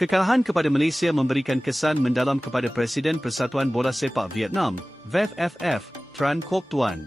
Kekalahan kepada Malaysia memberikan kesan mendalam kepada Presiden Persatuan Bola Sepak Vietnam, VFFF, Tran Kok Tuan.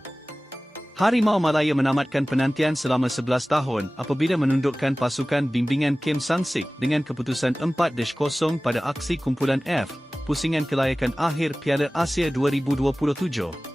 Harimau Malaya menamatkan penantian selama 11 tahun apabila menundukkan pasukan bimbingan Kim Sang-sik dengan keputusan 4-0 pada aksi kumpulan F, pusingan kelayakan akhir Piala Asia 2027.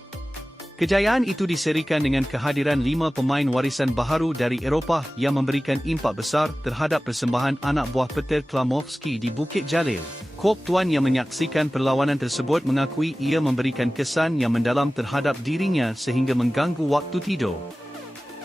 Kejayaan itu diserikan dengan kehadiran lima pemain warisan baharu dari Eropah yang memberikan impak besar terhadap persembahan anak buah Peter Klamovski di Bukit Jalil. Kop Tuan yang menyaksikan perlawanan tersebut mengakui ia memberikan kesan yang mendalam terhadap dirinya sehingga mengganggu waktu tidur.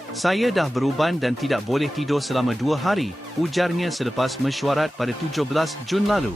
Saya dah beruban dan tidak boleh tidur selama dua hari, ujarnya selepas mesyuarat pada 17 Jun lalu.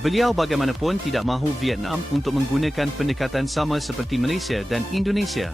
Beliau bagaimanapun tidak mahu Vietnam untuk menggunakan pendekatan sama seperti Malaysia dan Indonesia.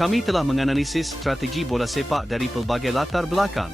Kami telah menganalisis strategi bola sepak dari pelbagai latar belakang.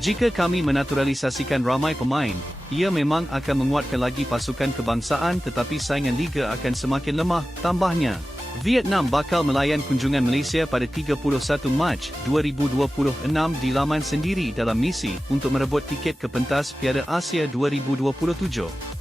Jika kami menaturalisasikan ramai pemain, ia memang akan menguatkan lagi pasukan kebangsaan tetapi saingan liga akan semakin lemah, tambahnya. Vietnam bakal melayan kunjungan Malaysia pada 31 Mac 2026 di laman sendiri dalam misi untuk merebut tiket ke pentas Piala Asia 2027.